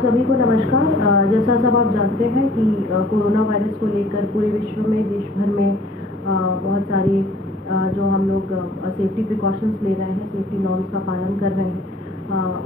सभी को नमस्कार। जैसा सब आप जानते हैं कि कोरोना वायरस को लेकर पूरे विश्व में देश भर में बहुत सारे जो हम लोग सेफ्टी प्रिकॉशंस ले रहे हैं सेफ्टी नॉर्म्स का पालन कर रहे हैं।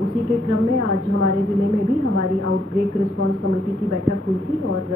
उसी के क्रम में आज हमारे ज़िले में भी हमारी आउटब्रेक रिस्पांस कमेटी की बैठक हुई थी और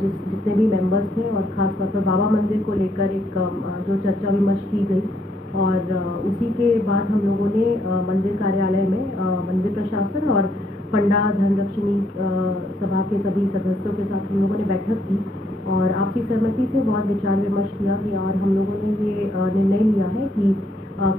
जिस, जितने भी मेंबर्स थे और ख़ासतौर पर बाबा मंदिर को लेकर एक जो चर्चा विमर्श की गई और उसी के बाद हम लोगों ने मंदिर कार्यालय में मंदिर प्रशासन और पंडा धनरक्षिणी सभा के सभी सदस्यों के साथ हम लोगों ने बैठक की और आपसी सहमति से बहुत विचार विमर्श किया गया और हम लोगों ने ये निर्णय लिया है कि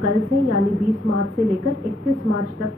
कल से यानी 20 मार्च से लेकर 31 मार्च तक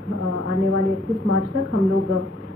आने वाले 31 मार्च तक हम लोग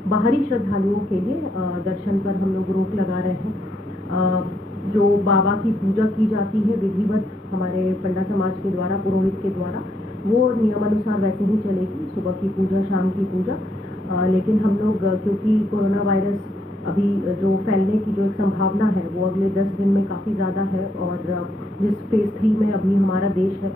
बाहरी श्रद्धालुओं के लिए दर्शन पर हम लोग रोक लगा रहे हैं। जो बाबा की पूजा की जाती है विधिवत हमारे पंडा समाज के द्वारा, पुरोहित के द्वारा, वो नियमानुसार वैसे ही चलेगी। सुबह की पूजा, शाम की पूजा। लेकिन हम लोग क्योंकि कोरोना वायरस अभी जो फैलने की जो एक संभावना है, वो अगले दस दिन में काफ़ी ज़्यादा है और जिस फ़ेज़ थ्री में अभी हमारा देश है,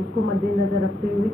उसको मद्देनज़र रखते हुए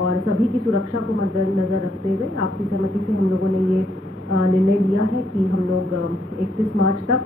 और सभी की सुरक्षा को मद्देनज़र रखते हुए आपकी सहमति से हम लोगों ने ये निर्णय लिया है कि हम लोग इकतीस मार्च तक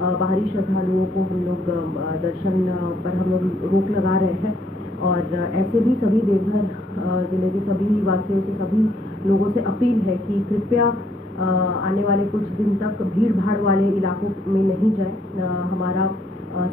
बाहरी श्रद्धालुओं को हम लोग दर्शन पर हम लोग रोक लगा रहे हैं। और ऐसे भी सभी देवघर ज़िले के सभी वासियों से सभी लोगों से अपील है कि कृपया आने वाले कुछ दिन तक भीड़ भाड़ वाले इलाकों में नहीं जाए। हमारा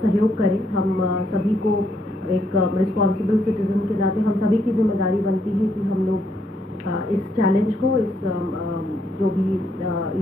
सहयोग करें। हम सभी को एक रिस्पॉन्सिबल सिटीजन के नाते हम सभी की ज़िम्मेदारी बनती है कि हम लोग इस चैलेंज को, इस जो भी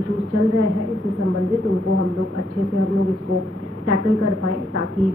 इश्यूज़ चल रहे हैं, इससे संबंधित उनको हम लोग अच्छे से हम लोग इसको टैकल कर पाएँ ताकि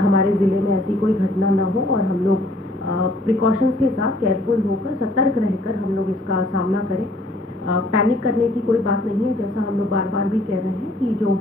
हमारे ज़िले में ऐसी कोई घटना ना हो और हम लोग प्रिकॉशंस के साथ केयरफुल होकर, सतर्क रहकर हम लोग इसका सामना करें। पैनिक करने की कोई बात नहीं है, जैसा हम लोग बार बार भी कह रहे हैं कि जो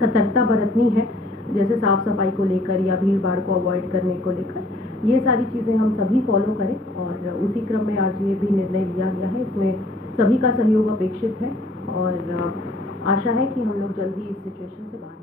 सतर्कता बरतनी है, जैसे साफ़ सफ़ाई को लेकर या भीड़ भाड़ को अवॉइड करने को लेकर, ये सारी चीज़ें हम सभी फॉलो करें और उसी क्रम में आज ये भी निर्णय लिया गया है। इसमें सभी का सहयोग अपेक्षित है और आशा है कि हम लोग जल्दी इस सिचुएशन से बाहर